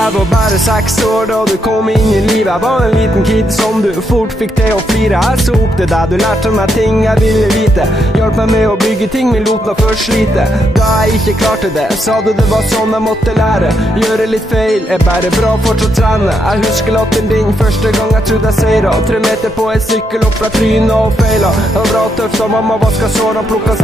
Jeg var bare seks år da du kom inn i livet. Jeg var en liten kid som du fort fikk til å flire. Jeg så opp til deg, du lærte meg ting jeg ville vite. Hjalp meg med å bygge ting, men lot meg først slite. Da jeg ikke klarte det, sa du det var sånn jeg måtte lære. Gjøre litt feil er bare bra fortsatt trene. Jeg husker latteren din første gang jeg trodde jeg seira. Tre meter på en sykkel opp fra trynet og feila. Det var bra tøft da mamma vaska sårene, plukka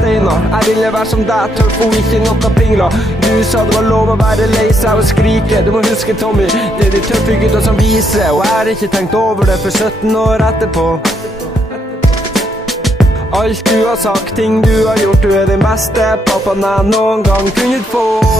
steiner. Jeg ville være som deg, tøff og ikke noe pingler. Du sa det var lov å være lei seg og skrike. Du må huske, Tommy, det er de tøffe gutta som viser. Og jeg har ikke tenkt over det for 17 år etterpå. Alt du har sagt, ting du har gjort, du er den beste pappaen jeg noen gang kunne få.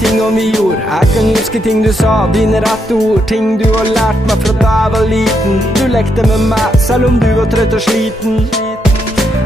Tingene vi gjorde. Jeg kan huske ting du sa, dine rette ord. Ting du har lært meg fra da jeg var liten. Du lekte med meg, selv om du var trøtt og sliten.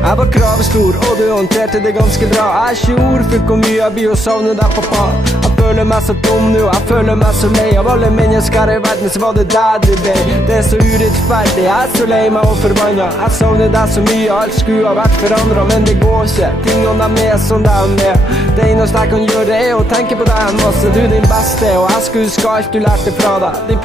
Jeg var kravstor, og du håndterte det ganske bra. Jeg er ikke ordfull hvor mye jeg blir å savne deg, pappa. Jeg føler meg så dum nå, jeg føler meg så lei. Av alle mennesker i verden, så var det deg du ble. Det er så urettferdig, jeg er så lei meg og forbanna. Jeg savner deg så mye, alt skulle ha vært forandra, men det går ikke. Tingene er med som de er. Det eneste jeg kan gjøre, er å tenke på deg en masse. Du er din beste, og jeg skal huske alt du lærte fra deg. Din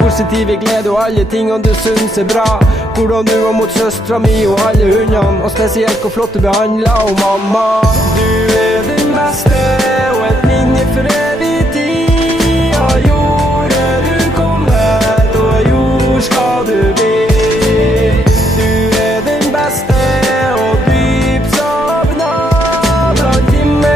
positive glede og alle tingene du syns er bra. Hvordan du var mot søstera mi og alle hundene, og spesielt hvor flott du behandla og mamma.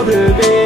all the.